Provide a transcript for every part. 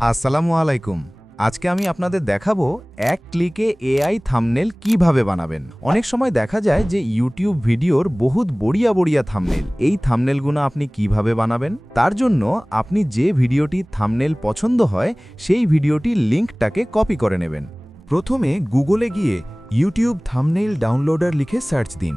আসসালামু আলাইকুম। আজকে আমি আপনাদের দেখাবো এক ক্লিকে এআই থামনেল কীভাবে বানাবেন। অনেক সময় দেখা যায় যে ইউটিউব ভিডিওর বহুত বড়িয়া বড়িয়া থামনেল। এই থামনেলগুলো আপনি কীভাবে বানাবেন? তার জন্য আপনি যে ভিডিওটি থামনেল পছন্দ হয়, সেই ভিডিওটির লিঙ্কটাকে কপি করে নেবেন। প্রথমে গুগলে গিয়ে ইউটিউব থামনেল ডাউনলোডার লিখে সার্চ দিন।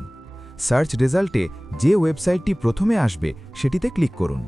সার্চ রেজাল্টে যে ওয়েবসাইটটি প্রথমে আসবে, সেটিতে ক্লিক করুন।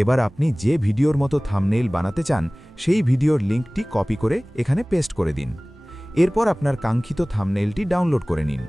এবার আপনি যে ভিডিওর মতো থামনেইল বানাতে চান, সেই ভিডিওর লিঙ্কটি কপি করে এখানে পেস্ট করে দিন। এরপর আপনার কাঙ্ক্ষিত থামনেইলটি ডাউনলোড করে নিন।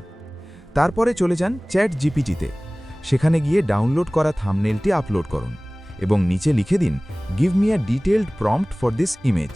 তারপরে চলে যান চ্যাট জিপিটিতে সেখানে গিয়ে ডাউনলোড করা থামনেইলটি আপলোড করুন এবং নিচে লিখে দিন give me a detailed prompt for this image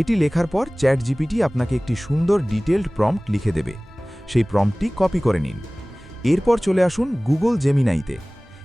এটি লেখার পর চ্যাট জিপিটি আপনাকে একটি সুন্দর ডিটেলড প্রম্পট লিখে দেবে। সেই প্রম্পটটি কপি করে নিন। এরপর চলে আসুন গুগল জেমিনাইতে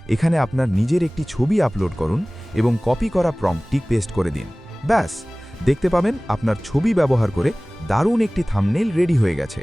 এখানে আপনার নিজের একটি ছবি আপলোড করুন এবং কপি করা প্রম্পটটি পেস্ট করে দিন। ব্যাস, দেখতে পাবেন আপনার ছবি ব্যবহার করে দারুণ একটি থামনেইল রেডি হয়ে গেছে।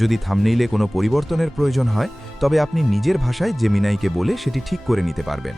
যদি থামনেইলে কোনো পরিবর্তনের প্রয়োজন হয়, তবে আপনি নিজের ভাষায় জেমিনাইকে বলে সেটি ঠিক করে নিতে পারবেন।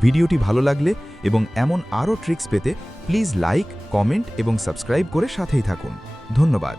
ভিডিওটি ভালো লাগলে এবং এমন আরও ট্রিক্স পেতে প্লিজ লাইক কমেন্ট এবং সাবস্ক্রাইব করে সাথেই থাকুন। ধন্যবাদ।